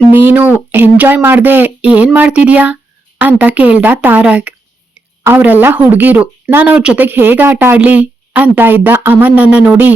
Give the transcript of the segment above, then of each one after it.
ನೀನು ಎಂಜಾಯ್ ಮಾಡ್ದೆ ಏನ್ ಮಾಡ್ತಿದ್ಯಾ? ಅಂತ ಕೇಳ್ದ ತಾರಕ್ ಅವರೆಲ್ಲ ಹುಡುಗಿರು, ನಾನು ಅವ್ರ ಜೊತೆಗೆ ಹೇಗ ಆಟ ಆಡ್ಲಿ? ಅಂತ ಇದ್ದ ಅಮನ್ನನ್ನ ನೋಡಿ,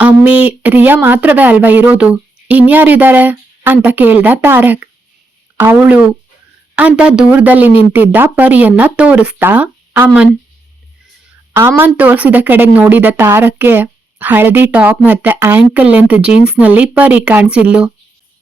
ಅಮ್ಮಿ, ರಿಯಾ ಮಾತ್ರವೇ ಅಲ್ವಾ ಇರೋದು? ಇನ್ಯಾರಿದ್ದಾರೆ ಅಂತ ಕೇಳ್ದ ತಾರಕ್ ಅವಳು, ಅಂತ ದೂರದಲ್ಲಿ ನಿಂತಿದ್ದ ಪರಿಯನ್ನ ತೋರಿಸ್ತಾ ಅಮನ್. ಅಮನ್ ತೋರಿಸಿದ ಕಡೆಗೆ ನೋಡಿದ ತಾರಕ್ಕೆ ಹಳದಿ ಟಾಪ್ ಮತ್ತೆ ಆಂಕಲ್ ಲೆಂತ್ ಜೀನ್ಸ್ನಲ್ಲಿ ಪರಿ ಕಾಣಿಸಿದ್ಲು.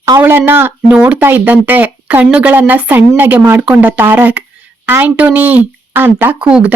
ಅವಳನ್ನ ನೋಡ್ತಾ ಇದ್ದಂತೆ ಕಣ್ಣುಗಳನ್ನ ಸಣ್ಣಗೆ ಮಾಡ್ಕೊಂಡ ತಾರಕ್, ಆಂಟೋನಿ ಅಂತ ಕೂಗ್ದ.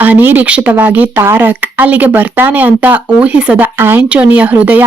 ಅನಿರೀಕ್ಷಿತವಾಗಿ ತಾರಕ್ ಅಲ್ಲಿಗೆ ಬರ್ತಾನೆ ಅಂತ ಊಹಿಸದ ಆಂಟೋನಿಯ ಹೃದಯ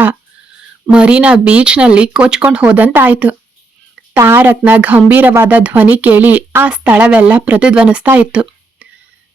ಮರೀನಾ ಬೀಚ್ನಲ್ಲಿ ಕೊಚ್ಕೊಂಡು ಹೋದಂತಾಯ್ತು. ತಾರಕ್ನ ಗಂಭೀರವಾದ ಧ್ವನಿ ಕೇಳಿ ಆ ಸ್ಥಳವೆಲ್ಲ ಪ್ರತಿಧ್ವನಿಸ್ತಾ ಇತ್ತು.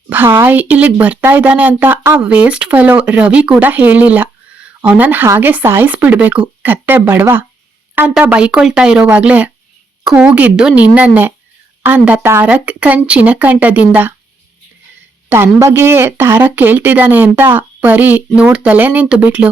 ಭಾಯ್, ಇಲ್ಲಿಗೆ ಬರ್ತಾ ಇದ್ದಾನೆ ಅಂತ ಆ ವೇಸ್ಟ್ ಫೆಲೋ ರವಿ ಕೂಡ ಹೇಳಿಲ್ಲ. ಅವನನ್ನ ಹಾಗೆ ಸಾಯಿಸ್ಬಿಡ್ಬೇಕು, ಕತ್ತೆ ಬಡವ. ಅಂತ ಬೈಕೊಳ್ತಾ ಇರೋವಾಗ್ಲೇ ಕೂಗಿದ್ದು ನಿನ್ನನ್ನೇ ಅಂದ ತಾರಕ್ ಕಂಚಿನ ಕಂಠದಿಂದ. ತನ್ ಬಗ್ಗೆಯೇ ತಾರಕ್ ಕೇಳ್ತಿದ್ದಾನೆ ಅಂತ ಪರಿ ನೋಡ್ತಲೇ ನಿಂತು ಬಿಟ್ಲು.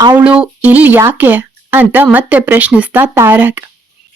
ಅವಳು ಇಲ್ ಯಾಕೆ ಅಂತ ಮತ್ತೆ ಪ್ರಶ್ನಿಸ್ತಾ ತಾರಕ್.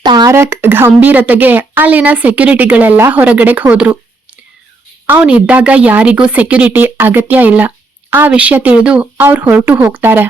ತಾರಕ್ ಗಂಭೀರತೆಗೆ ಅಲ್ಲಿನ ಸೆಕ್ಯೂರಿಟಿಗಳೆಲ್ಲ ಹೊರಗಡೆಗೆ ಹೋದ್ರು. ಅವನಿದ್ದಾಗ ಯಾರಿಗೂ ಸೆಕ್ಯೂರಿಟಿ ಅಗತ್ಯ ಇಲ್ಲ. ಆ ವಿಷಯ ತಿಳಿದು ಅವ್ರು ಹೊರಟು ಹೋಗ್ತಾರೆ.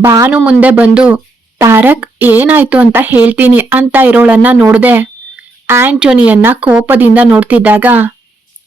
ಬಾನು ಮುಂದೆ ಬಂದು ತಾರಕ್ ಏನಾಯ್ತು ಅಂತ ಹೇಳ್ತೀನಿ ಅಂತ ಇರೋಳನ್ನ ನೋಡ್ದೆ. ಆಂಟೋನಿಯನ್ನ ಕೋಪದಿಂದ ನೋಡ್ತಿದ್ದಾಗ,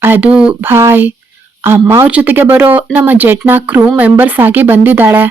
ಅದು ಭಾಯ್ ಅಮ್ಮ ಅವ್ರ ಜೊತೆಗೆ ಬರೋ ನಮ್ಮ ಜೆಟ್ನ ಕ್ರೂ ಮೆಂಬರ್ಸ್ ಆಗಿ ಬಂದಿದ್ದಾಳೆ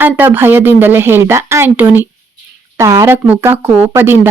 ಅಂತ ಭಯದಿಂದಲೇ ಹೇಳ್ದ ಆಂಟೋನಿ. ತಾರಕ್ ಮುಖ ಕೋಪದಿಂದ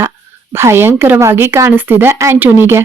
ಭಯಂಕರವಾಗಿ ಕಾಣಿಸ್ತಿದೆ ಆಂಟೋನಿಗೆ.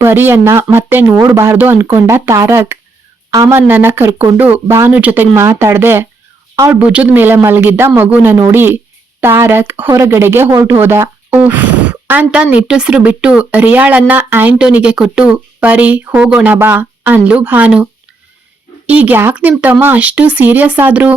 ಪರಿಯನ್ನ ಮತ್ತೆ ನೋಡಬಾರ್ದು ಅನ್ಕೊಂಡ ತಾರಕ್, ಅಮನ್ನನ್ನ ಕರ್ಕೊಂಡು ಬಾನು ಜೊತೆಗೆ ಮಾತಾಡ್ದೆ ಅವಳ ಭುಜದ ಮೇಲೆ ಮಲಗಿದ್ದ ಮಗುನ ನೋಡಿ ತಾರಕ್ ಹೊರಗಡೆಗೆ ಹೊರಟು ಹೋದ. ಉಫ್, ಅಂತ ನಿಟ್ಟುಸಿರು ಬಿಟ್ಟು ರಿಯಾಳನ್ನ ಆಂಟೋನಿಗೆ ಕೊಟ್ಟು, ಪರಿ, ಹೋಗೋಣ ಬಾ, ಅಂದ್ಲು ಭಾನು. ಈಗ ಯಾಕೆ ನಿಮ್ ತಮ್ಮ ಅಷ್ಟು ಸೀರಿಯಸ್ ಆದ್ರು?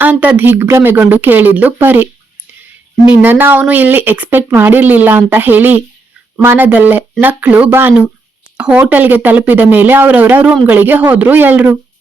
ಅಂತ ದಿಗ್ಭ್ರಮೆಗೊಂಡು ಕೇಳಿದ್ಲು ಪರಿ. ನಿನ್ನನ್ನ ಅವನು ಇಲ್ಲಿ ಎಕ್ಸ್ಪೆಕ್ಟ್ ಮಾಡಿರ್ಲಿಲ್ಲ ಅಂತ ಹೇಳಿ ಮನದಲ್ಲೇ ನಕ್ಳು ಬಾನು ಹೋಟೆಲ್ಗೆ ತಲುಪಿದ ಮೇಲೆ ಅವರವರ ರೂಮ್ಗಳಿಗೆ ಹೋದ್ರು ಎಲ್ರು.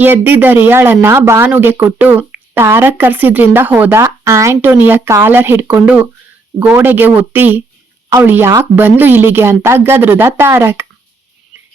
ಎದ್ದಿದ್ದ ರಿಯಾಳನ್ನ ಬಾನುಗೆ ಕೊಟ್ಟು ತಾರಕ್ ಕರ್ಸಿದ್ರಿಂದ ಹೋದ ಆಂಟೋನಿಯ ಕಾಲರ್ ಹಿಡ್ಕೊಂಡು ಗೋಡೆಗೆ ಒತ್ತಿ, ಅವಳು ಯಾಕೆ ಬಂದ್ಲು ಇಲ್ಲಿಗೆ? ಅಂತ ಗದ್ರದ ತಾರಕ್.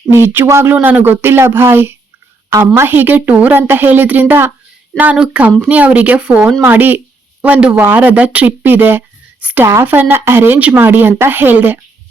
ನಿಜವಾಗ್ಲೂ ನನಗೆ ಗೊತ್ತಿಲ್ಲ ಭಾಯ್. ಅಮ್ಮ ಹೀಗೆ ಟೂರ್ ಅಂತ ಹೇಳಿದ್ರಿಂದ ನಾನು ಕಂಪ್ನಿ ಅವರಿಗೆ ಫೋನ್ ಮಾಡಿ ಒಂದು ವಾರದ ಟ್ರಿಪ್ ಇದೆ, ಸ್ಟಾಫ್ ಅನ್ನ ಅರೇಂಜ್ ಮಾಡಿ ಅಂತ ಹೇಳ್ದೆ.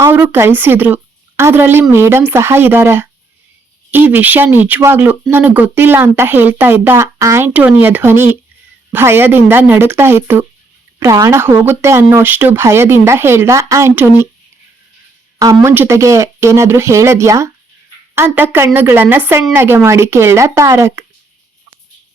ಅವರು ಕಳಿಸಿದ್ರು. ಅದರಲ್ಲಿ ಮೇಡಮ್ ಸಹ ಇದ್ದಾರೆ ಈ ವಿಷಯ ನಿಜವಾಗ್ಲು ನನಗೆ ಗೊತ್ತಿಲ್ಲ ಅಂತ ಹೇಳ್ತಾ ಇದ್ದ ಆಂಟೋನಿಯ ಧ್ವನಿ ಭಯದಿಂದ ನಡುಗ್ತಾ ಇತ್ತು. ಪ್ರಾಣ ಹೋಗುತ್ತೆ ಅನ್ನೋಷ್ಟು ಭಯದಿಂದ ಹೇಳ್ದ ಆಂಟೋನಿ. ಅಮ್ಮನ ಜೊತೆಗೆ ಏನಾದ್ರೂ ಹೇಳದ್ಯಾ? ಅಂತ ಕಣ್ಣುಗಳನ್ನ ಸಣ್ಣಗೆ ಮಾಡಿ ಕೇಳ್ದ ತಾರಕ್.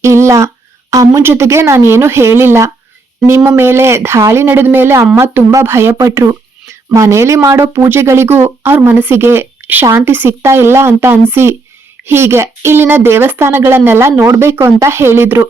ಇಲ್ಲ, ಅಮ್ಮನ ಜೊತೆಗೆ ನಾನೇನು ಹೇಳಿಲ್ಲ. ನಿಮ್ಮ ಮೇಲೆ, ದಾಳಿ ನಡೆದ ಮೇಲೆ ಅಮ್ಮ ತುಂಬಾ ಭಯಪಟ್ರು. ಮನೆಯಲ್ಲಿ ಮಾಡೋ ಪೂಜೆಗಳಿಗೂ ಅವ್ರ ಮನಸ್ಸಿಗೆ ಶಾಂತಿ ಸಿಗ್ತಾ ಇಲ್ಲ ಅಂತ ಅನ್ಸಿ ಹೀಗೆ ಇಲ್ಲಿನ ದೇವಸ್ಥಾನಗಳನ್ನೆಲ್ಲ ನೋಡ್ಬೇಕು ಅಂತ ಹೇಳಿದ್ರು.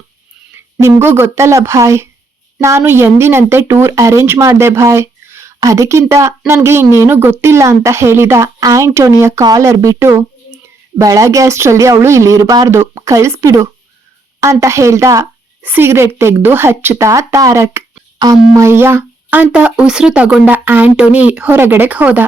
ನಿಮ್ಗೂ ಗೊತ್ತಲ್ಲ ಭಾಯ್, ನಾನು ಎಂದಿನಂತೆ ಟೂರ್ ಅರೇಂಜ್ ಮಾಡಿದೆ ಭಾಯ್. ಅದಕ್ಕಿಂತ ನನಗೆ ಇನ್ನೇನು ಗೊತ್ತಿಲ್ಲ ಅಂತ ಹೇಳಿದ ಆಂಟೋನಿಯ ಕಾಲರ್ ಬಿಟ್ಟು, ಬೆಳಗ್ಗೆ ಅಷ್ಟರಲ್ಲಿ ಅವಳು ಇಲ್ಲಿ ಇರಬಾರ್ದು ಕಳಿಸ್ಬಿಡು ಅಂತ ಹೇಳ್ದ ಸಿಗರೆಟ್ ತೆಗೆದು ಹಚ್ಚುತ್ತಾ ತಾರಕ್. ಅಮ್ಮಯ್ಯ ಅಂತ ಉಸಿರು ತಗೊಂಡ ಆಂಟೋನಿ ಹೊರಗಡೆಗೆ ಹೋದ.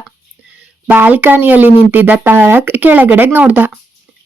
ಬಾಲ್ಕನಿಯಲ್ಲಿ ನಿಂತಿದ್ದ ತಾರಕ್ ಕೆಳಗಡೆಗೆ ನೋಡ್ದ.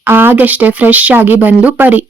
ಆಗಷ್ಟೇ ಫ್ರೆಶ್ ಆಗಿ ಬಂದ್ಲು ಪರಿ.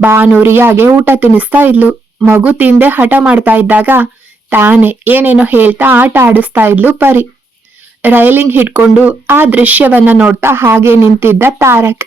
ಬಾನೂರಿಯಾಗೆ ಊಟ ತಿನ್ನಿಸ್ತಾ ಇದ್ಲು. ಮಗು ತಿಂದೆ ಹಠ ಮಾಡ್ತಾ ಇದ್ದಾಗ ತಾನೇ ಏನೇನೋ ಹೇಳ್ತಾ ಆಟ ಆಡಿಸ್ತಾ ಇದ್ಲು ಪರಿ. ರೈಲಿಂಗ್ ಹಿಡ್ಕೊಂಡು ಆ ದೃಶ್ಯವನ್ನ ನೋಡ್ತಾ ಹಾಗೆ ನಿಂತಿದ್ದ ತಾರಕ್.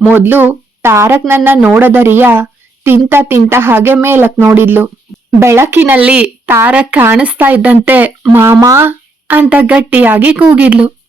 ಮೊದ್ಲು ತಾರಕ್ ನನ್ನ ನೋಡದ ರಿಯಾ ತಿಂತ ತಿಂತ ಹಾಗೆ ಮೇಲಕ್ ನೋಡಿದ್ಲು. ಬೆಳಕಿನಲ್ಲಿ ತಾರಕ್ ಕಾಣಿಸ್ತಾ ಇದ್ದಂತೆ, ಮಾಮಾ ಅಂತ ಗಟ್ಟಿಯಾಗಿ ಕೂಗಿದ್ಲು.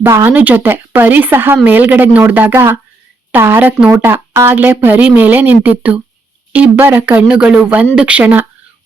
ಬಾನು ಜೊತೆ ಪರಿ ಸಹ ಮೇಲ್ಗಡೆಗೆ ನೋಡಿದಾಗ ತಾರಕ್ ನೋಟ ಆಗ್ಲೇ ಪರಿ ಮೇಲೆ ನಿಂತಿತ್ತು. ಇಬ್ಬರ ಕಣ್ಣುಗಳು ಒಂದು ಕ್ಷಣ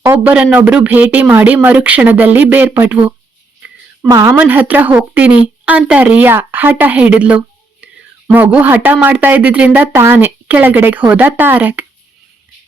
ಒಬ್ಬರನ್ನೊಬ್ರು ಭೇಟಿ ಮಾಡಿ ಮರುಕ್ಷಣದಲ್ಲಿ ಬೇರ್ಪಟ್ವು. ಮಾಮನ್ ಹತ್ರ ಹೋಗ್ತೀನಿ ಅಂತ ರಿಯಾ ಹಠ ಹಿಡಿದ್ಲು ಮಗು ಹಠ ಮಾಡ್ತಾ ಇದ್ದಿದ್ರಿಂದ ತಾನೆ ಕೆಳಗಡೆಗೆ ಹೋದ ತಾರಕ್.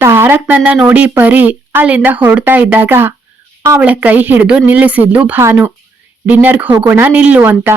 ತಾರಕ್ ನನ್ನ ನೋಡಿ ಪರಿ ಅಲ್ಲಿಂದ ಹೊಡ್ತಾ ಇದ್ದಾಗ ಅವಳ ಕೈ ಹಿಡಿದು ನಿಲ್ಲಿಸಿದ್ಲು ಭಾನು. ಡಿನ್ನರ್ಗೆ ಹೋಗೋಣ ನಿಲ್ಲು ಅಂತ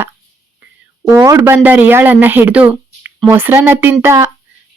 ಓಡ್ ಬಂದ ರಿಯಾಳನ್ನ ಹಿಡಿದು ಮೊಸರನ್ನ ತಿಂತ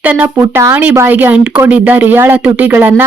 ತನ್ನ ಪುಟಾಣಿ ಬಾಯಿಗೆ ಅಂಟ್ಕೊಂಡಿದ್ದ ರಿಯಾಳ ತುಟಿಗಳನ್ನ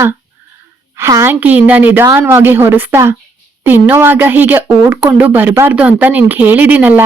ಹ್ಯಾಂಕಿಯಿಂದ ನಿಧಾನವಾಗಿ ಹೊರಿಸ್ತಾ, ತಿನ್ನೋವಾಗ ಹೀಗೆ ಓಡ್ಕೊಂಡು ಬರಬಾರ್ದು ಅಂತ ನಿನ್ಗೆ ಹೇಳಿದಿನಲ್ಲ,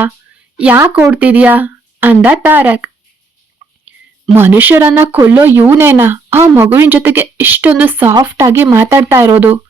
ಯಾಕೆ ಓಡ್ತಿದ್ಯಾ? ಅಂದ ತಾರಕ್. ಮನುಷ್ಯರನ್ನ ಕೊಲ್ಲೋ ಇವನೇನಾ? ಆ ಮಗುವಿನ ಜೊತೆಗೆ ಇಷ್ಟೊಂದು ಸಾಫ್ಟ್ ಆಗಿ ಮಾತಾಡ್ತಾ ಇರೋದು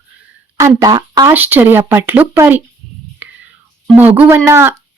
ಅಂತ ಆಶ್ಚರ್ಯ ಪಟ್ಲು ಪರಿ. ಮಗುವನ್ನ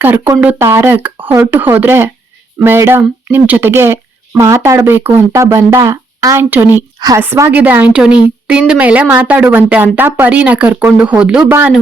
ಕರ್ಕೊಂಡು ತಾರಕ್ ಹೊರಟು ಹೋದ್ರೆ ಮೇಡಮ್ ನಿಮ್ ಜೊತೆಗೆ ಮಾತಾಡಬೇಕು ಅಂತ ಬಂದ ಆಂಟೋನಿ. ಹಸ್ವಾಗಿದೆ ಆಂಟೋನಿ, ತಿಂದ ಮೇಲೆ ಮಾತಾಡುವಂತೆ ಅಂತ ಪರಿನ ಕರ್ಕೊಂಡು ಹೋದ್ಲು ಬಾನು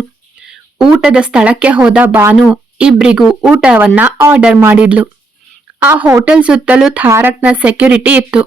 ಊಟದ ಸ್ಥಳಕ್ಕೆ ಹೋದ ಬಾನು ಇಬ್ರಿಗೂ ಊಟವನ್ನ ಆರ್ಡರ್ ಮಾಡಿದ್ಲು. ಆ ಹೋಟೆಲ್ ಸುತ್ತಲೂ ತಾರಕ್ನ ಸೆಕ್ಯೂರಿಟಿ ಇತ್ತು.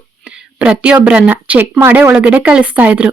ಪ್ರತಿಯೊಬ್ಬರನ್ನ ಚೆಕ್ ಮಾಡೇ ಒಳಗಡೆ ಕಳಿಸ್ತಾ ಇದ್ರು.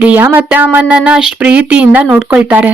ರಿಯಾ ಮತ್ತೆ ಅಮ್ಮನನ್ನ ಅಷ್ಟು ಪ್ರೀತಿಯಿಂದ ನೋಡ್ಕೊಳ್ತಾರೆ.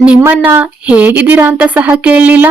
ನಿಮ್ಮನ್ನ ಹೇಗಿದ್ದೀರಾ ಅಂತ ಸಹ ಕೇಳಲಿಲ್ಲ.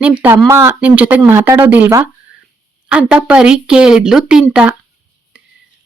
ನಿಮ್ ತಮ್ಮ ನಿಮ್ ಜೊತೆಗೆ ಮಾತಾಡೋದಿಲ್ವಾ? ಅಂತ ಪರಿ ಕೇಳಿದ್ಲು ತಿಂತ.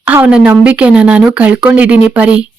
ಅವನ ನಂಬಿಕೆನ ನಾನು ಕಳ್ಕೊಂಡಿದ್ದೀನಿ ಪರಿ.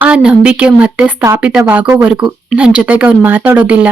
ಆ ನಂಬಿಕೆ ಮತ್ತೆ ಸ್ಥಾಪಿತವಾಗೋವರೆಗೂ ನನ್ನ ಜೊತೆಗೆ ಅವ್ನು ಮಾತಾಡೋದಿಲ್ಲ.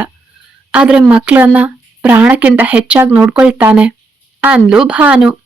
ಆದ್ರೆ ಮಕ್ಕಳನ್ನ ಪ್ರಾಣಕ್ಕಿಂತ ಹೆಚ್ಚಾಗಿ ನೋಡ್ಕೊಳ್ತಾನೆ ಅಂದ್ಲು ಭಾನು.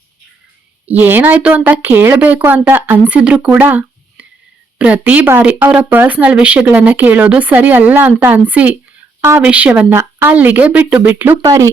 ಏನಾಯ್ತು ಅಂತ ಕೇಳಬೇಕು ಅಂತ ಅನ್ಸಿದ್ರು ಕೂಡ ಪ್ರತಿ ಬಾರಿ ಅವರ ಪರ್ಸನಲ್ ವಿಷಯಗಳನ್ನ ಕೇಳೋದು ಸರಿ ಅಲ್ಲ ಅಂತ ಅನ್ಸಿ ಆ ವಿಷಯವನ್ನ ಅಲ್ಲಿಗೆ ಬಿಟ್ಟು ಬಿಟ್ಲು ಪರಿ.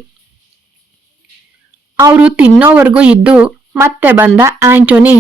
ಅವರು ತಿನ್ನೋವರೆಗೂ ಇದ್ದು ಮತ್ತೆ ಬಂದ ಆಂಟೋನಿ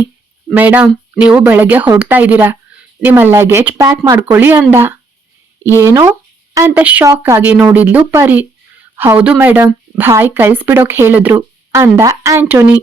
ಮೇಡಮ್ ನೀವು ಬೆಳಗ್ಗೆ ಹೊಡ್ತಾ ಇದ್ದೀರಾ, ನಿಮ್ಮ ಲಗೇಜ್ ಪ್ಯಾಕ್ ಮಾಡ್ಕೊಳ್ಳಿ ಅಂದ. ಏನು? ಅಂತ ಶಾಕ್ ಆಗಿ ನೋಡಿದ್ಲು ಪರಿ. ಹೌದು ಮೇಡಮ್ ಭಾಯ್ ಕಳ್ಸ್ಬಿಡೋಕ್ ಹೇಳಿದ್ರು, ಅಂದ ಆಂಟೋನಿ.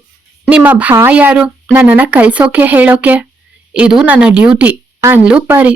ನಿಮ್ಮ ಭಾಯ್ ಯಾರು? ನನ್ನನ್ನ ಕಳ್ಸೋಕೆ, ಹೇಳೋಕೆ? ಇದು ನನ್ನ ಡ್ಯೂಟಿ. ಅನ್ಲು ಪರಿ.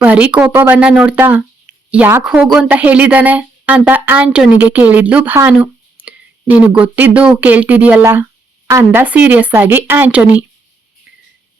ಪರಿ ಕೋಪವನ್ನ ನೋಡ್ತಾ, ಯಾಕೆ ಹೋಗು ಅಂತ ಹೇಳಿದಾನೆ ಅಂತ ಆಂಟೋನಿಗೆ ಕೇಳಿದ್ಲು ಭಾನು. ನೀನು ಗೊತ್ತಿದ್ದು ಕೇಳ್ತಿದೀಯಲ್ಲ ಅಂದ ಸೀರಿಯಸ್ ಆಗಿ ಆಂಟೋನಿ.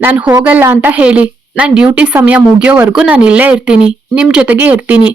ನಾನು ಹೋಗಲ್ಲ ಅಂತ ಹೇಳಿ ನನ್ನ ಡ್ಯೂಟಿ ಸಮಯ ಮುಗಿಯೋವರೆಗೂ ನಾನು ಇಲ್ಲೇ ಇರ್ತೀನಿ, ನಿಮ್ ಜೊತೆಗೆ ಇರ್ತೀನಿ,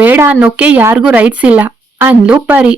ಬೇಡ ಅನ್ನೋಕೆ ಯಾರಿಗೂ ರೈಟ್ಸ್ ಇಲ್ಲ ಅಂದ್ಲು ಪರಿ.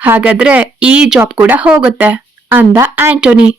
ಹಾಗಾದ್ರೆ ಈ ಜಾಬ್ ಕೂಡ ಹೋಗುತ್ತೆ ಅಂದ ಆಂಟೋನಿ.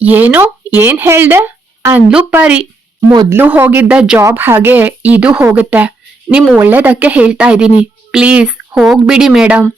ಏನು, ಏನ್ ಹೇಳ್ದೆ? ಅಂದ್ಲು ಪರಿ. ಮೊದ್ಲು ಹೋಗಿದ್ದ ಜಾಬ್ ಹಾಗೆ ಇದು ಹೋಗುತ್ತೆ. ನಿಮ್ ಒಳ್ಳೇದಕ್ಕೆ ಹೇಳ್ತಾ ಇದ್ದೀನಿ. ಪ್ಲೀಸ್ ಹೋಗ್ಬಿಡಿ ಮೇಡಮ್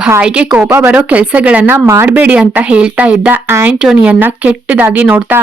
ಬಾಯಿಗೆ ಕೋಪ ಬರೋ ಕೆಲಸಗಳನ್ನ ಮಾಡಬೇಡಿ ಅಂತ ಹೇಳ್ತಾ ಇದ್ದ ಆಂಟೋನಿಯನ್ನ ಕೆಟ್ಟದಾಗಿ ನೋಡ್ತಾ,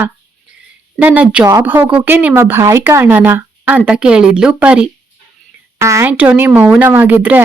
ನನ್ನ ಜಾಬ್ ಹೋಗೋಕೆ ನಿಮ್ಮ ಬಾಯಿ ಕಾರಣನ? ಅಂತ ಕೇಳಿದ್ಲು ಪರಿ. ಆಂಟೋನಿ ಮೌನವಾಗಿದ್ರೆ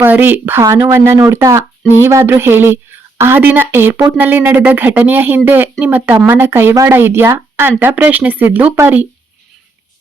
ಪರಿ ಭಾನುವನ್ನ ನೋಡ್ತಾ, ನೀವಾದ್ರೂ ಹೇಳಿ, ಆ ದಿನ ಏರ್ಪೋರ್ಟ್ನಲ್ಲಿ ನಡೆದ ಘಟನೆಯ ಹಿಂದೆ ನಿಮ್ಮ ತಮ್ಮನ ಕೈವಾಡ ಇದ್ಯಾ? ಅಂತ ಪ್ರಶ್ನಿಸಿದ್ಲು ಪರಿ.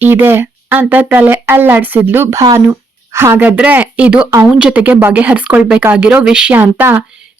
ಇದೆ ಅಂತ ತಲೆ ಅಲ್ಲಾಡ್ಸಿದ್ಲು ಭಾನು. ಹಾಗಾದ್ರೆ ಇದು ಅವನ್ ಜೊತೆಗೆ ಬಗೆಹರಿಸ್ಕೊಳ್ಬೇಕಾಗಿರೋ ವಿಷಯ ಅಂತ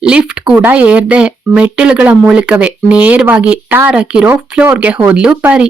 ಲಿಫ್ಟ್ ಕೂಡ ಏರ್ದೆ ಮೆಟ್ಟಿಲುಗಳ ಮೂಲಕವೇ ನೇರವಾಗಿ ತಾರಕಿರೋ ಫ್ಲೋರ್ಗೆ ಹೋದ್ಲು ಪರಿ.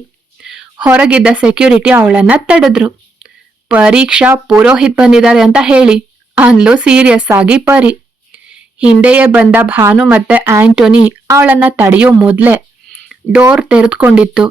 ಹೊರಗಿದ್ದ ಸೆಕ್ಯೂರಿಟಿ ಅವಳನ್ನ ತಡೆದ್ರು. ಪರೀಕ್ಷಾ ಪುರೋಹಿತ್ ಬಂದಿದ್ದಾರೆ ಅಂತ ಹೇಳಿ, ಅಂದ್ಲು ಸೀರಿಯಸ್ ಆಗಿ ಪರಿ. ಹಿಂದೆಯೇ ಬಂದ ಭಾನು ಮತ್ತೆ ಆಂಟೋನಿ ಅವಳನ್ನ ತಡೆಯೋ ಮೊದ್ಲೆ ಡೋರ್ ತೆರೆದುಕೊಂಡಿತ್ತು.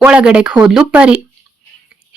ಒಳಗಡೆಗೆ ಹೋದ್ಲು ಪರಿ.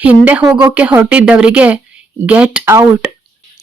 ಹಿಂದೆ ಹೋಗೋಕೆ ಹೊರಟಿದ್ದವರಿಗೆ, ಗೆಟ್ ಔಟ್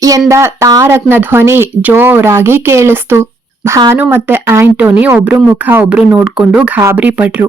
ಎಂದ ತಾರಕ್ನ ಧ್ವನಿ ಜೋರಾಗಿ ಕೇಳಿಸ್ತು. ಭಾನು ಮತ್ತೆ ಆಂಟೋನಿ ಒಬ್ರು ಮುಖ ಒಬ್ರು ನೋಡ್ಕೊಂಡು ಗಾಬರಿ ಪಟ್ರು.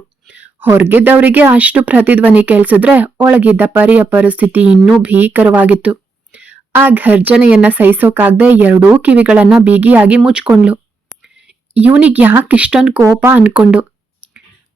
ಹೊರಗಿದ್ದವರಿಗೆ ಅಷ್ಟು ಪ್ರತಿಧ್ವನಿ ಕೇಳಿಸಿದ್ರೆ ಒಳಗಿದ್ದ ಪರಿಯ ಪರಿಸ್ಥಿತಿ ಇನ್ನೂ ಭೀಕರವಾಗಿತ್ತು. ಆ ಘರ್ಜನೆಯನ್ನ ಸಹಿಸೋಕಾಗ್ದೆ ಎರಡೂ ಕಿವಿಗಳನ್ನ ಬಿಗಿಯಾಗಿ ಮುಚ್ಕೊಂಡ್ಲು ಇವನಿಗೆ ಯಾಕೆ ಇಷ್ಟೊಂದು ಕೋಪ? ಅನ್ಕೊಂಡು.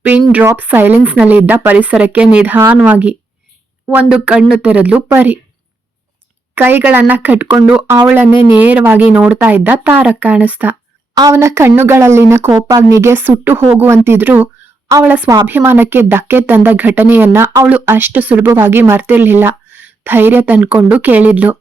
ಪಿನ್ ಡ್ರಾಪ್ ಸೈಲೆನ್ಸ್ನಲ್ಲಿ ಇದ್ದ ಪರಿಸರಕ್ಕೆ ನಿಧಾನವಾಗಿ. ಒಂದು ಕಣ್ಣು ತೆರೆದ್ಲು ಪರಿ. ಕೈಗಳನ್ನ ಕಟ್ಕೊಂಡು ಅವಳನ್ನೇ ನೇರವಾಗಿ ನೋಡ್ತಾ ಇದ್ದ ತಾರಕ್ ಕಾಣಿಸ್ತ. ಅವನ ಕಣ್ಣುಗಳಲ್ಲಿನ ಕೋಪಾಗ್ನಿಗೆ ಸುಟ್ಟು ಹೋಗುವಂತಿದ್ರು ಅವಳ ಸ್ವಾಭಿಮಾನಕ್ಕೆ ಧಕ್ಕೆ ತಂದ ಘಟನೆಯನ್ನ ಅವಳು ಅಷ್ಟು ಸುಲಭವಾಗಿ ಮರ್ತಿರ್ಲಿಲ್ಲ. ಧೈರ್ಯ ತಂದ್ಕೊಂಡು ಕೇಳಿದ್ಲು,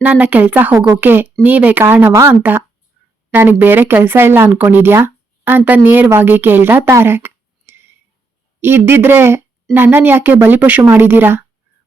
ನನ್ನ ಕೆಲ್ಸ ಹೋಗೋಕೆ ನೀವೇ ಕಾರಣವಾ ಅಂತ. ನನಗ್ ಬೇರೆ ಕೆಲ್ಸ ಇಲ್ಲ ಅನ್ಕೊಂಡಿದ್ಯಾ? ಅಂತ ನೇರವಾಗಿ ಕೇಳ್ದ ತಾರಕ್. ಇದ್ದಿದ್ರೆ ನನ್ನನ್ ಯಾಕೆ ಬಲಿಪಶು ಮಾಡಿದೀರಾ?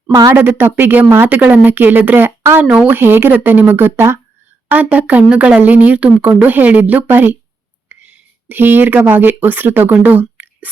ಮಾಡದ ತಪ್ಪಿಗೆ ಮಾತುಗಳನ್ನ ಕೇಳಿದ್ರೆ ಆ ನೋವು ಹೇಗಿರುತ್ತೆ ನಿಮಗ್ ಗೊತ್ತಾ? ಅಂತ ಕಣ್ಣುಗಳಲ್ಲಿ ನೀರು ತುಂಬಿಕೊಂಡು ಹೇಳಿದ್ಲು ಪರಿ. ದೀರ್ಘವಾಗಿ ಉಸಿರು ತಗೊಂಡು,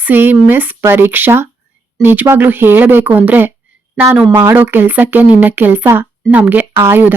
ಸಿ, ಮಿಸ್ ಪರೀಕ್ಷಾ, ನಿಜವಾಗ್ಲೂ ಹೇಳಬೇಕು ಅಂದ್ರೆ ನಾನು ಮಾಡೋ ಕೆಲ್ಸಕ್ಕೆ ನಿನ್ನ ಕೆಲ್ಸ ನಮ್ಗೆ ಆಯುಧ.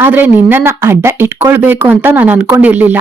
ಆದ್ರೆ ನಿನ್ನನ್ನ ಅಡ್ಡ ಇಟ್ಕೊಳ್ಬೇಕು ಅಂತ ನಾನು ಅನ್ಕೊಂಡಿರ್ಲಿಲ್ಲ.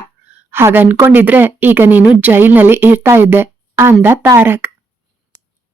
ಹಾಗ ಅನ್ಕೊಂಡಿದ್ರೆ ಈಗ ನೀನು ಜೈಲ್ನಲ್ಲಿ ಇರ್ತಾ ಇದ್ದೆ, ಅಂದ ತಾರಕ್.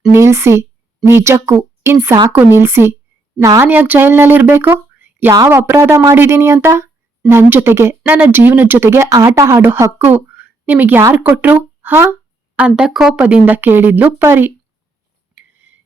ನಿಲ್ಸಿ, ನಿಜಕ್ಕೂ ಇನ್ ಸಾಕು ನಿಲ್ಸಿ. ನಾನ್ ಯಾಕೆ ಜೈಲ್ನಲ್ಲಿರ್ಬೇಕು? ಯಾವ ಅಪರಾಧ ಮಾಡಿದೀನಿ ಅಂತ? ನನ್ ಜೊತೆಗೆ, ನನ್ನ ಜೀವನದ ಜೊತೆಗೆ ಆಟ ಆಡೋ ಹಕ್ಕು ನಿಮಗೆ ಯಾರು ಕೊಟ್ರು? ಹಾ? ಅಂತ ಕೋಪದಿಂದ ಕೇಳಿದ್ಲು ಪರಿ.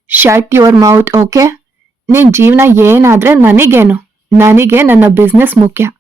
ಶಟ್ ಯುವರ್ ಮೌತ್ ಓಕೆ ನಿನ್ ಜೀವನ ಏನಾದ್ರೆ ನನಗೇನು? ನನಗೆ ನನ್ನ ಬಿಸ್ನೆಸ್ ಮುಖ್ಯ.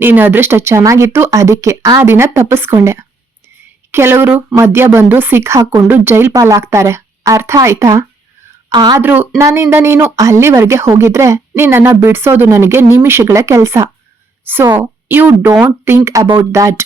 ನಿನ್ನ ಅದೃಷ್ಟ ಚೆನ್ನಾಗಿತ್ತು, ಅದಕ್ಕೆ ಆ ದಿನ ತಪ್ಪಿಸ್ಕೊಂಡೆ. ಕೆಲವರು ಮಧ್ಯ ಬಂದು ಸಿಕ್ ಹಾಕೊಂಡು ಜೈಲ್ ಪಾಲಾಗ್ತಾರೆ ಅರ್ಥ ಆಯ್ತಾ? ಆದ್ರೂ ನನ್ನಿಂದ ನೀನು ಅಲ್ಲಿವರೆಗೆ ಹೋಗಿದ್ರೆ ನಿನ್ನನ್ನ ಬಿಡ್ಸೋದು ನನಗೆ ನಿಮಿಷಗಳ ಕೆಲಸ. So you don't think about that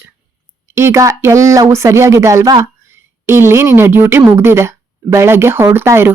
ಈಗ ಎಲ್ಲವೂ ಸರಿಯಾಗಿದೆ ಅಲ್ವಾ? ಇಲ್ಲಿ ನಿನ್ನ ಡ್ಯೂಟಿ ಮುಗ್ದಿದೆ. ಬೆಳಗ್ಗೆ ಹೊಡ್ತಾ ಇರು.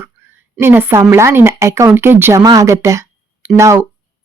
ನಿನ್ನ ಸಂಬಳ ನಿನ್ನ ಅಕೌಂಟ್ಗೆ ಜಮಾ ಆಗತ್ತೆ. ನೌ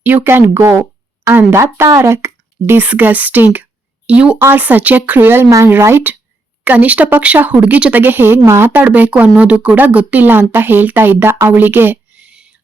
ಯು ಕ್ಯಾನ್ ಗೋ ಅಂದ Tarak. Disgusting you are such a cruel man right ಕನಿಷ್ಠ ಪಕ್ಷ ಹುಡುಗಿ ಜೊತೆಗೆ ಹೇಗ್ ಮಾತಾಡ್ಬೇಕು ಅನ್ನೋದು ಕೂಡ ಗೊತ್ತಿಲ್ಲ ಅಂತ ಹೇಳ್ತಾ ಇದ್ದ ಅವಳಿಗೆ.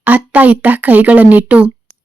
ಅತ್ತ ಇತ್ತ ಕೈಗಳನ್ನಿಟ್ಟು,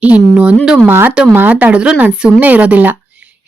ಇನ್ನೊಂದು ಮಾತು ಮಾತಾಡಿದ್ರು ನಾನು ಸುಮ್ನೆ ಇರೋದಿಲ್ಲ.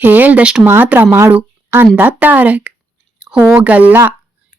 ಹೇಳ್ದಷ್ಟು ಮಾತ್ರ ಮಾಡು, ಅಂದ ತಾರಕ್. ಹೋಗಲ್ಲ.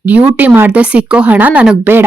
ಡ್ಯೂಟಿ ಮಾಡದೆ ಸಿಕ್ಕೋ ಹಣ ನನಗ್ ಬೇಡ.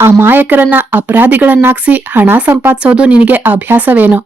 ಅಮಾಯಕರನ್ನ ಅಪರಾಧಿಗಳನ್ನಾಗ್ಸಿ ಹಣ ಸಂಪಾದಿಸೋದು ನಿನಗೆ ಅಭ್ಯಾಸವೇನೋ.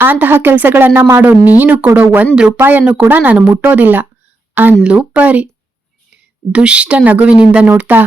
ಅಂತಹ ಕೆಲಸಗಳನ್ನ ಮಾಡೋ ನೀನು ಕೊಡೋ ಒಂದ್ ರೂಪಾಯನ್ನು ಕೂಡ ನಾನು ಮುಟ್ಟೋದಿಲ್ಲ, ಅಂದ್ಲು ಪರಿ. ದುಷ್ಟ ನಗುವಿನಿಂದ ನೋಡ್ತಾ,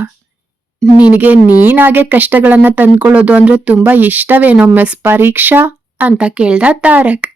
ನಿನಗೆ ನೀನಾಗೆ ಕಷ್ಟಗಳನ್ನ ತಂದ್ಕೊಳ್ಳೋದು ಅಂದ್ರೆ ತುಂಬಾ ಇಷ್ಟವೇನೋ ಮಿಸ್ ಪರೀಕ್ಷಾ ಅಂತ ಕೇಳ್ದ ತಾರಕ್.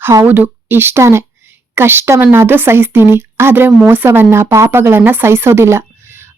ಹೌದು, ಇಷ್ಟನೇ. ಕಷ್ಟವನ್ನಾದ್ರೂ ಸಹಿಸ್ತೀನಿ, ಆದ್ರೆ ಮೋಸವನ್ನ, ಪಾಪಗಳನ್ನ ಸಹಿಸೋದಿಲ್ಲ.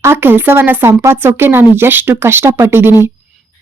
ಆ ಕೆಲಸವನ್ನ ಸಂಪಾದಿಸೋಕೆ ನಾನು ಎಷ್ಟು ಕಷ್ಟಪಟ್ಟಿದ್ದೀನಿ.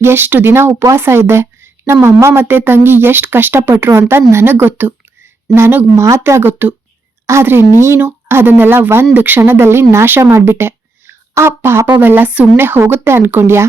ಎಷ್ಟು ದಿನ ಉಪವಾಸ ಇದ್ದೆ ನಮ್ಮ ಅಮ್ಮ ಮತ್ತೆ ತಂಗಿ ಎಷ್ಟು ಕಷ್ಟಪಟ್ರು ಅಂತ ನನಗ್ ಗೊತ್ತು. ನನಗ್ ಮಾತ್ರ ಗೊತ್ತು. ಆದ್ರೆ ನೀನು ಅದನ್ನೆಲ್ಲ ಒಂದು ಕ್ಷಣದಲ್ಲಿ ನಾಶ ಮಾಡ್ಬಿಟ್ಟೆ. ಆ ಪಾಪವೆಲ್ಲ ಸುಮ್ಮನೆ ಹೋಗುತ್ತೆ ಅನ್ಕೊಂಡ್ಯಾ?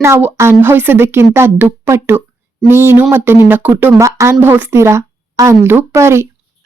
ನಾವು ಅನುಭವಿಸೋದಕ್ಕಿಂತ ದುಪ್ಪಟ್ಟು. ನೀನು ಮತ್ತೆ ನಿನ್ನ ಕುಟುಂಬ ಅನುಭವಿಸ್ತೀರಾ? ಅಂದು ಪರಿ.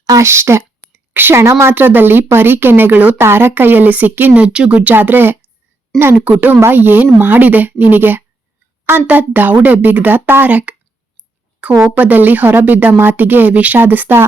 ಅಷ್ಟೆ. ಕ್ಷಣ ಮಾತ್ರದಲ್ಲಿ ಪರಿ ಕೆನೆಗಳು ತಾರ ಕೈಯಲ್ಲಿ ಸಿಕ್ಕಿ ನಜ್ಜುಗುಜ್ಜಾದ್ರೆ ನನ್ನ ಕುಟುಂಬ ಏನ್ ಮಾಡಿದೆ ನಿನಗೆ? ಅಂತ ದೌಡೆ ಬಿಗ್ದ ತಾರಕ್. ಕೋಪದಲ್ಲಿ ಹೊರಬಿದ್ದ ಮಾತಿಗೆ ವಿಷಾದಿಸ್ತಾ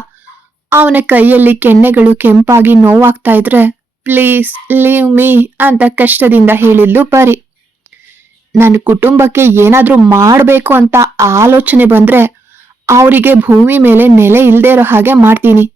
ಅವನ ಕೈಯಲ್ಲಿ ಕೆನ್ನೆಗಳು ಕೆಂಪಾಗಿ ನೋವಾಗ್ತಾ ಇದ್ರೆ, ಪ್ಲೀಸ್ ಲೀವ್ ಮೀ ಅಂತ ಕಷ್ಟದಿಂದ ಹೇಳಿದ್ಲು ಪರಿ. ನನ್ನ ಕುಟುಂಬಕ್ಕೆ ಏನಾದ್ರೂ ಮಾಡಬೇಕು ಅಂತ ಆಲೋಚನೆ ಬಂದ್ರೆ ಅವರಿಗೆ ಭೂಮಿ ಮೇಲೆ ನೆಲೆ ಇಲ್ದೇ ಇರೋ ಹಾಗೆ ಮಾಡ್ತೀನಿ.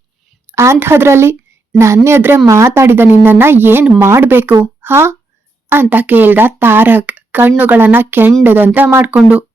ಅಂಥದ್ರಲ್ಲಿ ನನ್ನ ಎದ್ರೆ ಮಾತಾಡಿದ ನಿನ್ನನ್ನ ಏನ್ ಮಾಡ್ಬೇಕು, ಹಾ? ಅಂತ ಕೇಳ್ದ ತಾರಕ್ ಕಣ್ಣುಗಳನ್ನ ಕೆಂಡದಂತ ಮಾಡ್ಕೊಂಡು.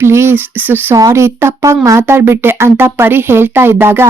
ಪ್ಲೀಸ್ ಸಾರಿ, ತಪ್ಪಾಗಿ ಮಾತಾಡ್ಬಿಟ್ಟೆ ಅಂತ ಪರಿ ಹೇಳ್ತಾ ಇದ್ದಾಗ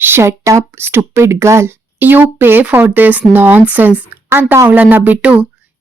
shut up stupid girl you pay for this nonsense ಅಂತ ಅವಳನ್ನ ಬಿಟ್ಟು,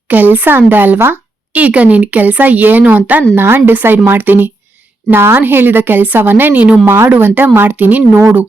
ಕೆಲಸ ಅಂದೆ ಅಲ್ವಾ? ಈಗ ನಿನ್ ಕೆಲಸ ಏನು ಅಂತ ನಾನ್ ಡಿಸೈಡ್ ಮಾಡ್ತೀನಿ. ನಾನ್ ಹೇಳಿದ ಕೆಲಸವನ್ನೇ ನೀನು ಮಾಡುವಂತೆ ಮಾಡ್ತೀನಿ ನೋಡು.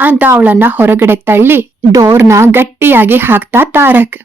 ಅಂತ ಅವಳನ್ನ ಹೊರಗಡೆ ತಳ್ಳಿ, ಡೋರ್ನ ಗಟ್ಟಿಯಾಗಿ ಹಾಕ್ತಾ ತಾರಕ್.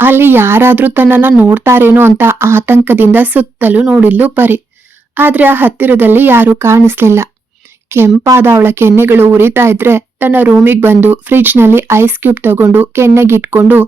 ಅಲ್ಲಿ ಯಾರಾದ್ರೂ ತನ್ನನ್ನ ನೋಡ್ತಾರೇನೋ ಅಂತ ಆತಂಕದಿಂದ ಸುತ್ತಲೂ ನೋಡಿದ್ಲು ಪರಿ. ಆದ್ರೆ ಆ ಹತ್ತಿರದಲ್ಲಿ ಯಾರೂ ಕಾಣಿಸ್ಲಿಲ್ಲ. ಕೆಂಪಾದ ಅವಳ ಕೆನ್ನೆಗಳು ಉರಿತಾ ಇದ್ರೆ ತನ್ನ ರೂಮಿಗೆ ಬಂದು ಫ್ರಿಡ್ಜ್ನಲ್ಲಿ ಐಸ್ ಕ್ಯೂಬ್ ತಗೊಂಡು ಕೆನ್ನೆಗಿಟ್ಕೊಂಡು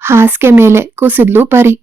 ಹಾಸಿಗೆ ಮೇಲೆ ಕುಸಿದ್ಲು ಪರಿ.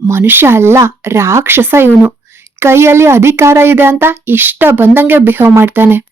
ಮನುಷ್ಯ ಅಲ್ಲ, ರಾಕ್ಷಸ ಇವನು. ಕೈಯಲ್ಲಿ ಅಧಿಕಾರ ಇದೆ ಅಂತ ಇಷ್ಟ ಬಂದಂಗೆ ಬಿಹೇವ್ ಮಾಡ್ತಾನೆ.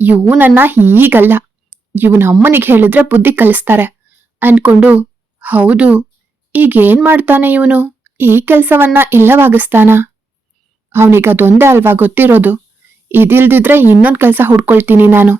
ಇವನನ್ನ ಹೀಗಲ್ಲ. ಇವನ ಅಮ್ಮನಿಗೆ ಹೇಳಿದ್ರೆ ಬುದ್ಧಿ ಕಲಿಸ್ತಾರೆ. ಅನ್ಕೊಂಡು, ಹೌದು, ಈಗೇನ್ ಮಾಡ್ತಾನೆ ಇವನು? ಈ ಕೆಲಸವನ್ನ ಇಲ್ಲವಾಗಿಸ್ತಾನ? ಅವನಿಗ ಅದೊಂದೇ ಅಲ್ವಾ ಗೊತ್ತಿರೋದು? ಇದಿಲ್ದಿದ್ರೆ ಇನ್ನೊಂದ್ ಕೆಲಸ ಹುಡ್ಕೊಳ್ತೀನಿ ನಾನು.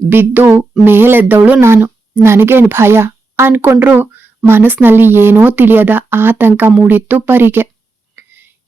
ಬಿದ್ದು ಮೇಲೆದ್ದವಳು ನಾನು. ನನಗೇನ್ ಭಯ? ಅನ್ಕೊಂಡ್ರು ಮನಸ್ನಲ್ಲಿ ಏನೋ ತಿಳಿಯದ ಆತಂಕ ಮೂಡಿತ್ತು ಪರಿಗೆ.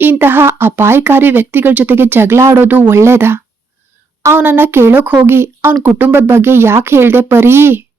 ಇಂತಹ ಅಪಾಯಕಾರಿ ವ್ಯಕ್ತಿಗಳ ಜೊತೆಗೆ ಜಗಳ ಆಡೋದು ಒಳ್ಳೇದಾ? ಅವನನ್ನ ಕೇಳೋಕ್ ಹೋಗಿ ಅವನ್ ಕುಟುಂಬದ ಬಗ್ಗೆ ಯಾಕೆ ಹೇಳ್ದೆ ಪರಿ?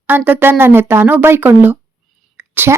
ಅಂತ ತನ್ನನ್ನೇ ತಾನು ಬೈಕೊಂಡ್ಲು ಛೆ,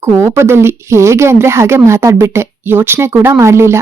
ಕೋಪದಲ್ಲಿ ಹೇಗೆ ಅಂದ್ರೆ ಹಾಗೆ ಮಾತಾಡ್ಬಿಟ್ಟೆ. ಯೋಚನೆ ಕೂಡ ಮಾಡ್ಲಿಲ್ಲ.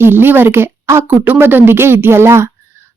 ಇಲ್ಲಿವರೆಗೆ ಆ ಕುಟುಂಬದೊಂದಿಗೆ ಇದೆಯಲ್ಲ?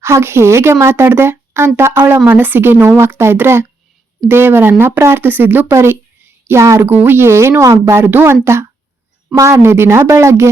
ಹಾಗೆ ಹೇಗೆ ಮಾತಾಡ್ದೆ ಅಂತ ಅವಳ ಮನಸ್ಸಿಗೆ ನೋವಾಗ್ತಾ ಇದ್ರೆ ದೇವರನ್ನ ಪ್ರಾರ್ಥಿಸಿದ್ಲು ಪರಿ. ಯಾರಿಗೂ ಏನು ಆಗ್ಬಾರ್ದು ಅಂತ. ಮಾರನೇ ದಿನ ಬೆಳಗ್ಗೆ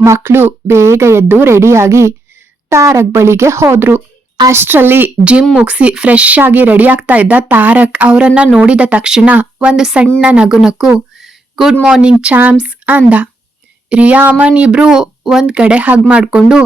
ಮಕ್ಕಳು ಬೇಗ ಎದ್ದು ರೆಡಿಯಾಗಿ ತಾರಕ್ ಬಳಿಗೆ ಹೋದ್ರು. ಅಷ್ಟರಲ್ಲಿ ಜಿಮ್ ಮುಗಿಸಿ ಫ್ರೆಶ್ ಆಗಿ ರೆಡಿ ಆಗ್ತಾ ಇದ್ದ ತಾರಕ್ ಅವರನ್ನ ನೋಡಿದ ತಕ್ಷಣ ಒಂದು ಸಣ್ಣ ನಗುನಕ್ಕು, ಗುಡ್ ಮಾರ್ನಿಂಗ್ ಚಾಮ್ಸ್ ಅಂದ. ರಿಯಾ ಅಮ್ಮನ್ ಇಬ್ರು ಒಂದ್ ಕಡೆ ಹಗ್ ಮಾಡ್ಕೊಂಡು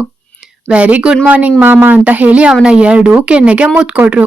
ವೆರಿ ಗುಡ್ ಮಾರ್ನಿಂಗ್ ಮಾಮ ಅಂತ ಹೇಳಿ ಅವನ ಎರಡು ಕೆನ್ನೆಗೆ ಮುತ್ ಕೊಟ್ರು.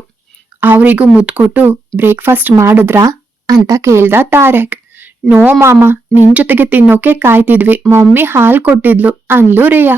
ಅವರಿಗೂ ಮುತ್ ಕೊಟ್ಟು ಬ್ರೇಕ್ಫಾಸ್ಟ್ ಮಾಡಿದ್ರಾ? ಅಂತ ಕೇಳ್ದ ತಾರಕ್. ನೋ ಮಾಮ, ನಿನ್ ಜೊತೆಗೆ ತಿನ್ನೋಕೆ ಕಾಯ್ತಿದ್ವಿ. ಮಮ್ಮಿ ಹಾಲ್ ಕೊಟ್ಟಿದ್ಲು, ಅಂದ್ಲು ರಿಯಾ.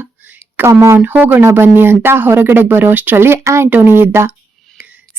ಕಮಾನ್ ಹೋಗೋಣ ಬನ್ನಿ ಅಂತ ಹೊರಗಡೆ ಬರೋ ಅಷ್ಟರಲ್ಲಿ ಆಂಟೋನಿ ಇದ್ದ.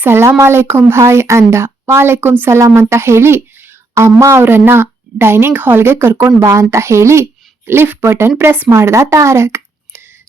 ಸಲಾಂ ಅಲೈಕುಂ ಭಾಯ್ ಅಂದ. ವಾಲೇಕುಂ ಸಲಾಂ ಅಂತ ಹೇಳಿ, ಅಮ್ಮ ಅವರನ್ನ ಡೈನಿಂಗ್ ಹಾಲ್ಗೆ ಕರ್ಕೊಂಡು ಬಾ ಅಂತ ಹೇಳಿ ಲಿಫ್ಟ್ ಬಟನ್ ಪ್ರೆಸ್ ಮಾಡ್ದ ತಾರಕ್.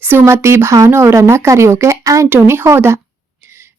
ಸುಮತಿ ಭಾನು ಅವರನ್ನ ಕರೆಯೋಕೆ ಆಂಟೋನಿ ಹೋದ.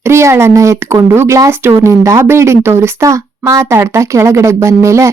ರಿಯಾಳನ್ನ ಎತ್ಕೊಂಡು ಗ್ಲಾಸ್ ಡೋರ್ನಿಂದ ಬಿಲ್ಡಿಂಗ್ ತೋರಿಸ್ತಾ ಮಾತಾಡ್ತಾ ಕೆಳಗಡೆಗೆ ಬಂದ್ಮೇಲೆ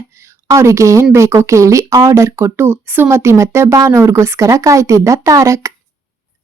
ಅವರಿಗೆ ಏನ್ ಬೇಕೋ ಕೇಳಿ ಆರ್ಡರ್ ಕೊಟ್ಟು ಸುಮತಿ ಮತ್ತೆ ಭಾನು ಅವ್ರಿಗೋಸ್ಕರ ಕಾಯ್ತಿದ್ದ ತಾರಕ್.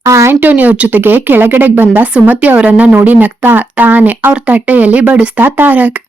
ಆ ಆಂಟೋನಿ ಅವ್ರ ಜೊತೆಗೆ ಕೆಳಗಡೆಗೆ ಬಂದ ಸುಮತಿ ಅವರನ್ನ ನೋಡಿ ನಗ್ತಾ ತಾನೆ ಅವ್ರ ತಟ್ಟೆಯಲ್ಲಿ ಬಡಿಸ್ತಾ ತಾರಕ್.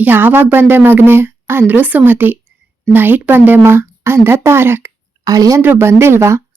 ಯಾವಾಗ ಬಂದೆ ಮಗ್ನೆ? ಅಂದ್ರು ಸುಮತಿ. ನೈಟ್ ಬಂದೆಮ್ಮ ಅಂದ ತಾರಕ್. ಅಳಿಯಂದ್ರು ಬಂದಿಲ್ವಾ?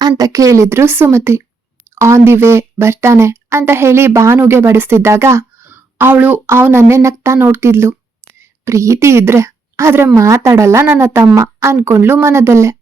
ಅಂತ ಕೇಳಿದ್ರು ಸುಮತಿ. ಆನ್ ದಿ ವೇ ಬರ್ತಾನೆ ಅಂತ ಹೇಳಿ ಭಾನುಗೆ ಬಡಿಸ್ತಿದ್ದಾಗ ಅವಳು ಅವನನ್ನೇ ನಗ್ತಾ ನೋಡ್ತಿದ್ಲು. ಪ್ರೀತಿ ಇದ್ರೆ ಆದ್ರೆ ಮಾತಾಡಲ್ಲ ನನ್ನ ತಮ್ಮ ಅನ್ಕೊಂಡ್ಲು ಮನದಲ್ಲೇ.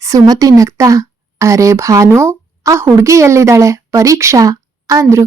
ಸುಮತಿ ನಗ್ತಾ, ಅರೆ ಭಾನು, ಆ ಹುಡುಗಿ ಎಲ್ಲಿದ್ದಾಳೆ? ಪರೀಕ್ಷಾ? ಅಂದ್ರು.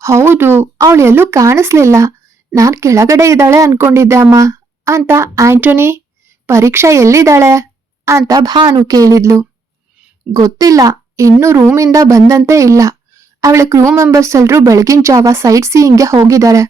ಹೌದು, ಅವಳು ಎಲ್ಲೂ ಕಾಣಿಸ್ಲಿಲ್ಲ. ನಾನ್ ಕೆಳಗಡೆ ಇದ್ದಾಳೆ ಅನ್ಕೊಂಡಿದ್ದೆ ಅಮ್ಮ. ಅಂತ, ಆಂಟೋನಿ, ಪರೀಕ್ಷಾ ಎಲ್ಲಿದ್ದಾಳೆ? ಅಂತ ಭಾನು ಕೇಳಿದ್ಲು. ಗೊತ್ತಿಲ್ಲ, ಇನ್ನೂ ರೂಮಿಂದ ಬಂದಂತೆ ಇಲ್ಲ. ಅವಳ ಕ್ರೂ ಮೆಂಬರ್ಸ್ ಎಲ್ರೂ ಬೆಳಗಿನ ಜಾವ ಸೈಟ್ ಸೀಯಿಂಗ್ಗೆ ಹೋಗಿದ್ದಾರೆ.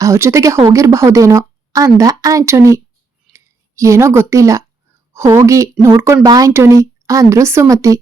ಅವ್ರ ಜೊತೆಗೆ ಹೋಗಿರಬಹುದೇನೋ ಅಂದ ಆಂಟೋನಿ. ಏನೋ ಗೊತ್ತಿಲ್ಲ, ಹೋಗಿ ನೋಡ್ಕೊಂಡ್ ಬಾ ಆಂಟೋನಿ ಅಂದ್ರು ಸುಮತಿ.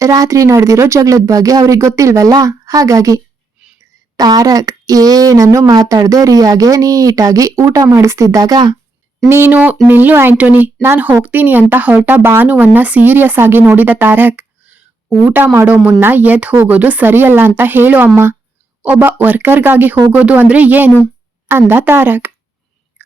ರಾತ್ರಿ ನಡೆದಿರೋ ಜಗಳದ ಬಗ್ಗೆ ಅವ್ರಿಗೆ ಗೊತ್ತಿಲ್ವಲ್ಲ, ಹಾಗಾಗಿ. ತಾರಕ್ ಏನನ್ನು ಮಾತಾಡದೆ ರಿಯಾಗೆ ನೀಟಾಗಿ ಊಟ ಮಾಡಿಸ್ತಿದ್ದಾಗ ನೀನು ನಿಲ್ಲು ಆಂಟೋನಿ, ನಾನು ಹೋಗ್ತೀನಿ ಅಂತ ಹೊರಟ ಬಾನುವನ್ನ ಸೀರಿಯಸ್ ಆಗಿ ನೋಡಿದ ತಾರಕ್. ಊಟ ಮಾಡೋ ಮುನ್ನ ಎದ್ ಹೋಗೋದು ಸರಿಯಲ್ಲ ಅಂತ ಹೇಳು ಅಮ್ಮ. ಒಬ್ಬ ವರ್ಕರ್ಗಾಗಿ ಹೋಗೋದು ಅಂದ್ರೆ ಏನು? ಅಂದ ತಾರಕ್.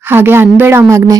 ಹಾಗೆ ಅನ್ಬೇಡ ಮಗ್ನೆ.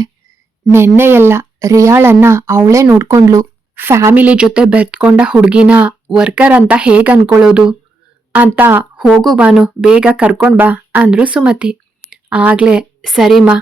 ನೆನ್ನೆ ಎಲ್ಲ ರಿಯಾಳನ್ನ ಅವಳೇ ನೋಡ್ಕೊಂಡ್ಲು ಫ್ಯಾಮಿಲಿ ಜೊತೆ ಬೆತ್ಕೊಂಡ ಹುಡ್ಗಿನ ವರ್ಕರ್ ಅಂತ ಹೇಗ್ ಅನ್ಕೊಳ್ಳೋದು? ಅಂತ ಹೋಗು ಬಾನು ಬೇಗ ಕರ್ಕೊಂಡ್ ಬಾ ಅಂದ್ರು ಸುಮತಿ. ಆಗ್ಲೇ ಸರಿಮಾ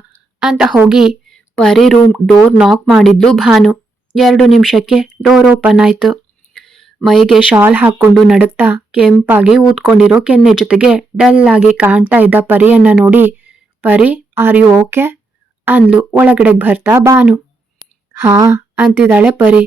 ಅಂತ ಹೋಗಿ ಪರಿ ರೂಮ್ ಡೋರ್ ನಾಕ್ ಮಾಡಿದ್ಲು ಭಾನು. ಎರಡು ನಿಮಿಷಕ್ಕೆ ಡೋರ್ ಓಪನ್ ಆಯ್ತು. ಮೈಗೆ ಶಾಲ್ ಹಾಕೊಂಡು ನಡುಕ್ತಾ ಕೆಂಪಾಗಿ ಊದ್ಕೊಂಡಿರೋ ಕೆನ್ನೆ ಜೊತೆಗೆ ಡಲ್ ಆಗಿ ಕಾಣ್ತಾ ಇದ್ದ ಪರಿಯನ್ನ ನೋಡಿ, ಪರಿ ಆರ್ ಯು ಓಕೆ ಅಂದ್ಲು. ಒಳಗಡೆಗೆ ಬರ್ತಾ ಭಾನು. ಹಾ, ಅಂತಿದ್ದಾಳೆ ಪರಿ.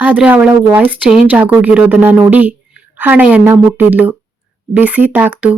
ಆದ್ರೆ ಅವಳ ವಾಯ್ಸ್ ಚೇಂಜ್ ಆಗೋಗಿರೋದನ್ನ ನೋಡಿ ಹಣೆಯನ್ನ ಮುಟ್ಟಿದ್ಲು. ಬಿಸಿ ತಾಕ್ತು.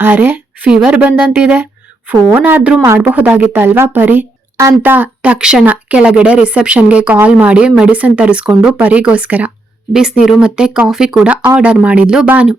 ಅರೆ ಫೀವರ್ ಬಂದಂತಿದೆ. ಫೋನ್ ಆದ್ರೂ ಮಾಡಬಹುದಾಗಿತ್ತಲ್ವಾ ಪರಿ? ಅಂತ ತಕ್ಷಣ ಕೆಳಗಡೆ ರಿಸೆಪ್ಷನ್ಗೆ ಕಾಲ್ ಮಾಡಿ ಮೆಡಿಸನ್ ತರಿಸ್ಕೊಂಡು ಪರಿಗೋಸ್ಕರ. ಬಿಸಿನೀರು ಮತ್ತೆ ಕಾಫಿ ಕೂಡ ಆರ್ಡರ್ ಮಾಡಿದ್ಲು Banu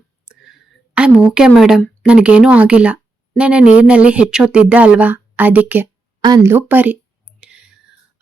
I am okay madam ನನಗೇನೂ ಆಗಿಲ್ಲ. ನೆನೆ ನೀರಿನಲ್ಲಿ ಹೆಚ್ಚೊತ್ತಿದ್ದೆ ಅಲ್ವಾ? ಅದಕ್ಕೆ, ಅಂದ್ಲು ಪರಿ.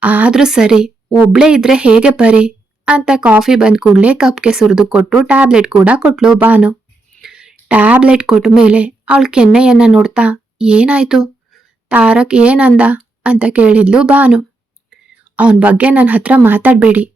ಆದ್ರೂ ಸರಿ, ಒಬ್ಳೆ ಇದ್ರೆ ಹೇಗೆ ಪರಿ? ಅಂತ ಕಾಫಿ ಬಂದ್ ಕೂಡಲೇ ಕಪ್ಗೆ ಸುರಿದು ಕೊಟ್ಟು ಟ್ಯಾಬ್ಲೆಟ್ ಕೂಡ ಕೊಟ್ಲು ಬಾನು ಟ್ಯಾಬ್ಲೆಟ್ ಕೊಟ್ಟ ಮೇಲೆ ಅವಳು ಕೆನ್ನೆಯನ್ನ ನೋಡ್ತಾ, ಏನಾಯ್ತು? ತಾರಕ್, ಏನಂದ? ಅಂತ ಕೇಳಿದ್ಲು ಬಾನು ಅವನ ಬಗ್ಗೆ ನನ್ನ ಹತ್ರ ಮಾತಾಡ್ಬೇಡಿ.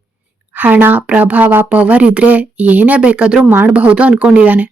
ಹಣ, ಪ್ರಭಾವ ಪವರ್ ಇದ್ರೆ ಏನೇ ಬೇಕಾದ್ರೂ ಮಾಡಬಹುದು ಅನ್ಕೊಂಡಿದ್ದಾನೆ.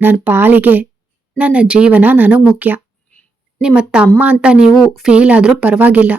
ನನ್ನ ಪಾಲಿಗೆ, ನನ್ನ ಜೀವನ ನನಗೆ ಮುಖ್ಯ. ನಿಮ್ಮ ತಮ್ಮ ಅಂತ ನೀವು ಫೀಲ್ ಆದ್ರೂ ಪರವಾಗಿಲ್ಲ.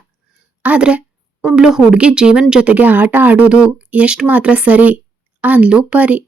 ಆದ್ರೆ ಒಬ್ಳು ಹುಡುಗಿ ಜೀವನ ಜೊತೆಗೆ ಆಟ ಆಡೋದು ಎಷ್ಟು ಮಾತ್ರ ಸರಿ ಅಂದ್ಲು ಪರಿ.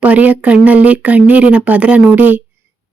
ಪರಿಯ ಕಣ್ಣಲ್ಲಿ ಕಣ್ಣೀರಿನ ಪದರ ನೋಡಿ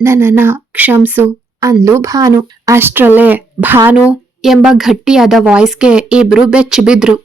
ನನ್ನನ್ನ ಕ್ಷಮ್ಸು ಅಂದ್ಲು ಭಾನು. ಅಷ್ಟ್ರಲ್ಲೇ ಭಾನು ಎಂಬ ಗಟ್ಟಿಯಾದ ವಾಯ್ಸ್ಗೆ ಇಬ್ರು ಬೆಚ್ಚಿ ಬಿದ್ರು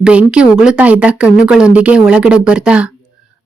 ಬೆಂಕಿ ಉಗುಳುತ್ತಾ ಇದ್ದ ಕಣ್ಣುಗಳೊಂದಿಗೆ ಒಳಗಡೆಗ್ ಬರ್ತಾ,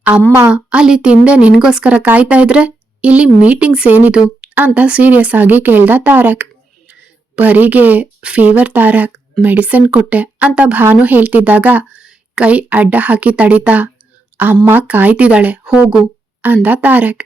ಅಮ್ಮ, ಅಲ್ಲಿ ತಿಂದೆ ನಿನ್ಗೋಸ್ಕರ ಕಾಯ್ತಾ ಇದ್ರೆ? ಇಲ್ಲಿ ಮೀಟಿಂಗ್ಸ್ ಏನಿದು? ಅಂತ ಸೀರಿಯಸ್ ಆಗಿ ಕೇಳ್ದ ತಾರಕ್. ಪರಿಗೆ ಫೀವರ್ ತಾರಕ್ ಮೆಡಿಸಿನ್ ಕೊಟ್ಟೆ ಅಂತ ಭಾನು ಹೇಳ್ತಿದ್ದಾಗ ಕೈ ಅಡ್ಡ ಹಾಕಿ ತಡಿತಾ, ಅಮ್ಮ ಕಾಯ್ತಿದ್ದಾಳೆ, ಹೋಗು ಅಂದ ತಾರಕ್.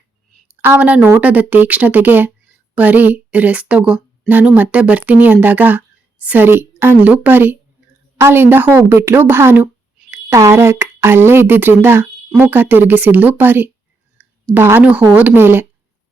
ಅವನ ನೋಟದ ತೀಕ್ಷ್ಣತೆಗೆ ಪರಿ ರೆಸ್ಟ್ ತಗೋ ನಾನು ಮತ್ತೆ ಬರ್ತೀನಿ ಅಂದಾಗ, ಸರಿ, ಅಂದ್ಲು ಪರಿ. ಅಲ್ಲಿಂದ ಹೋಗ್ಬಿಟ್ಲು ಭಾನು. ತಾರಕ್ ಅಲ್ಲೇ ಇದ್ದಿದ್ರಿಂದ ಮುಖ ತಿರುಗಿಸಿದ್ಲು ಪರಿ. ಭಾನು ಹೋದ್ಮೇಲೆ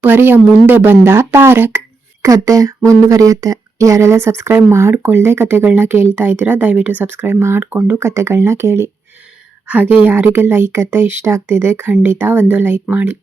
ಪರಿಯ ಮುಂದೆ ಬಂದ ತಾರಕ್, ಕತೆ ಮುಂದುವರಿಯುತ್ತೆ. ಯಾರೆಲ್ಲ ಸಬ್ಸ್ಕ್ರೈಬ್ ಮಾಡಿಕೊಳ್ಳದೆ ಕತೆಗಳನ್ನ ಕೇಳ್ತಾ ಇದ್ದೀರಾ, ದಯವಿಟ್ಟು ಸಬ್ಸ್ಕ್ರೈಬ್ ಮಾಡಿಕೊಂಡು ಕತೆಗಳನ್ನ ಕೇಳಿ. ಹಾಗೆ ಯಾರಿಗೆಲ್ಲ ಈ ಕತೆ ಇಷ್ಟ ಆಗ್ತಿದೆ ಖಂಡಿತ ಒಂದು ಲೈಕ್ ಮಾಡಿ.